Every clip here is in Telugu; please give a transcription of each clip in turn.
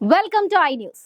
Welcome to I news.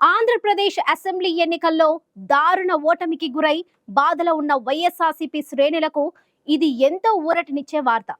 Andhra Pradesh assembly ఎన్నికల్లో దారుణ ఓటమికి గురై బాధలో ఉన్న వైఎస్ఆర్సీపీ శ్రేణులకు ఇది ఎంతో ఊరటనిచ్చే వార్త.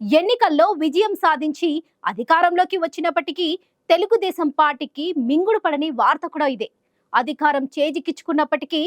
ఎన్నికల్లో విజయం సాధించి అధికారంలోకి వచ్చినప్పటికీ తెలుగుదేశం పార్టీకి మింగుడు పడని వార్త కూడా ఇదే. అధికారం చేజికిచ్చుకున్నప్పటికీ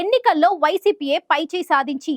ఎన్నికల్లో వైసీపీఏ పైచేయి సాధించి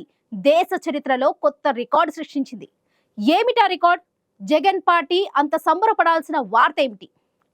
దేశ చరిత్రలో కొత్త రికార్డు సృష్టించింది. ఏమిటా రికార్డ్? జగన్ పార్టీ అంత సంబరపడాల్సిన వార్త ఏమిటి?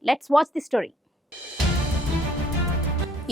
లెట్స్ వాచ్ ది స్టోరీ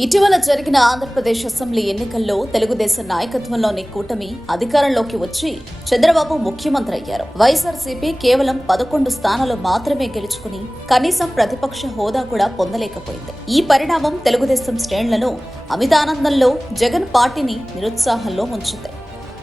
ఇటీవల జరిగిన ఆంధ్రప్రదేశ్ అసెంబ్లీ ఎన్నికల్లో తెలుగుదేశం నాయకత్వంలోని కూటమి అధికారంలోకి వచ్చి చంద్రబాబు ముఖ్యమంత్రి అయ్యారు. వైఎస్ఆర్సీపీ కేవలం పదకొండు స్థానాలు మాత్రమే గెలుచుకుని కనీసం ప్రతిపక్ష హోదా కూడా పొందలేకపోయింది. ఈ పరిణామం తెలుగుదేశం శ్రేణులను అమితానందంలో జగన్ పార్టీని నిరుత్సాహంలో ఉంచింది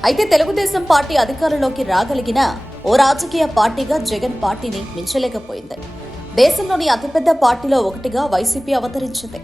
అయితే తెలుగుదేశం పార్టీ అధికారంలోకి రాగలిగిన ఓ రాజకీయ పార్టీగా జగన్ పార్టీని మించలేకపోయింది. దేశంలోని అతిపెద్ద పార్టీలో ఒకటిగా వైసీపీ అవతరించింది.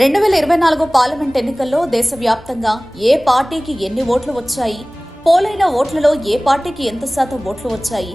రెండు వేల ఇరవై నాలుగు పార్లమెంట్ ఎన్నికల్లో దేశవ్యాప్తంగా ఏ పార్టీకి ఎన్ని ఓట్లు వచ్చాయి పోలైన ఓట్లలో ఏ పార్టీకి ఎంత శాతం ఓట్లు వచ్చాయి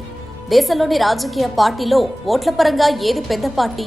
దేశంలోని రాజకీయ పార్టీలో ఓట్ల పరంగా ఏది పెద్ద పార్టీ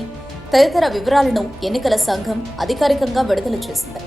తదితర వివరాలను ఎన్నికల సంఘం అధికారికంగా విడుదల చేసింది.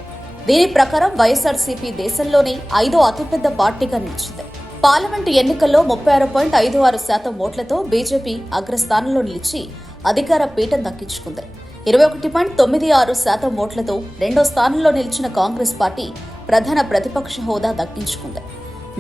దీని ప్రకారం వైఎస్ఆర్సీపీ దేశంలోనే ఐదో అతిపెద్ద పార్టీగా నిలిచింది. పార్లమెంటు ఎన్నికల్లో ముప్పై ఆరు పాయింట్ ఐదు ఆరు శాతం ఓట్లతో బీజేపీ అగ్రస్థానంలో నిలిచి అధికార పీఠం దక్కించుకుంది. ఇరవై ఒకటి పాయింట్ తొమ్మిది ఆరు శాతం ఓట్లతో రెండో స్థానంలో నిలిచిన కాంగ్రెస్ పార్టీ ప్రధాన ప్రతిపక్ష హోదా దక్కించుకుంది.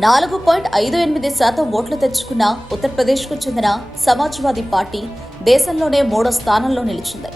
నాలుగు పాయింట్ ఐదు ఎనిమిది శాతం ఓట్లు తెచ్చుకున్న ఉత్తరప్రదేశ్కు చెందిన సమాజ్వాదీ పార్టీ దేశంలోనే మూడో స్థానంలో నిలిచింది.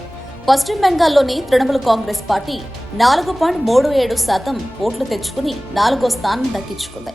పశ్చిమ బెంగాల్లోని తృణమూల్ కాంగ్రెస్ పార్టీ నాలుగు పాయింట్ మూడు ఏడు శాతం ఓట్లు తెచ్చుకుని నాలుగో స్థానం దక్కించుకుంది.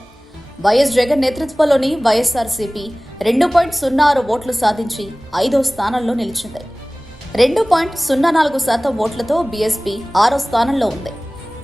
వైఎస్ జగన్ నేతృత్వంలోని వైఎస్ఆర్సీపీ రెండు పాయింట్ సున్నా ఆరు ఓట్లు సాధించి ఐదో స్థానంలో నిలిచింది. రెండు పాయింట్ సున్నా నాలుగు శాతం ఓట్లతో బీఎస్పీ ఆరో స్థానంలో ఉంది.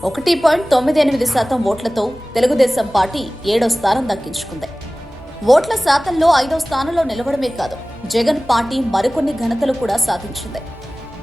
ఒకటి పాయింట్ తొమ్మిది ఎనిమిది శాతం ఓట్లతో తెలుగుదేశం పార్టీ ఏడో స్థానం దక్కించుకుంది. ఓట్ల శాతంలో ఐదో స్థానంలో నిలవడమే కాదు జగన్ పార్టీ మరికొన్ని ఘనతలు కూడా సాధించింది.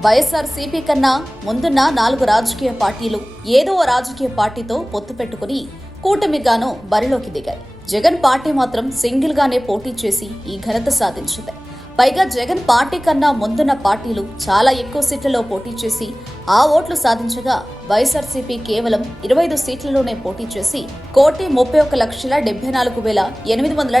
వైఎస్ఆర్ సిపి కన్నా ముందున్న నాలుగు రాజకీయ పార్టీలు ఏదో ఓ రాజకీయ పార్టీతో పొత్తు పెట్టుకుని కూటమిగాను బరిలోకి దిగాయి. జగన్ పార్టీ మాత్రం సింగిల్ గానే పోటీ చేసి ఈ ఘనత సాధించింది. పైగా జగన్ పార్టీ కన్నా ముందున్న పార్టీలు చాలా ఎక్కువ సీట్లలో పోటీ చేసి ఆ ఓట్లు సాధించగా వైఎస్ఆర్సీపీ కేవలం ఇరవై ఐదు సీట్లలోనే పోటీ చేసి కోటి ముప్పై ఒక్క లక్షల డెబ్బై నాలుగు వేల ఎనిమిది వందల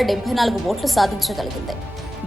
డెబ్బై నాలుగు ఓట్లు సాధించగలిగింది.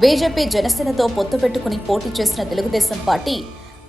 బీజేపీ జనసేనతో పొత్తు పెట్టుకుని పోటీ చేసిన తెలుగుదేశం పార్టీ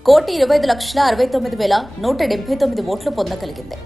కోటి ఇరవై ఐదు లక్షల అరవై తొమ్మిది వేల నూట డెబ్బై తొమ్మిది ఓట్లు పొందగలిగింది.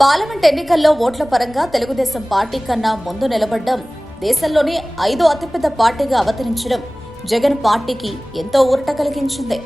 పార్లమెంట్ ఎన్నికల్లో ఓట్ల పరంగా తెలుగుదేశం పార్టీ కన్నా ముందు నిలబడ్డం దేశంలోనే ఐదో అతిపెద్ద పార్టీగా అవతరించడం జగన్ పార్టీకి ఎంతో ఊరట కలిగించింది.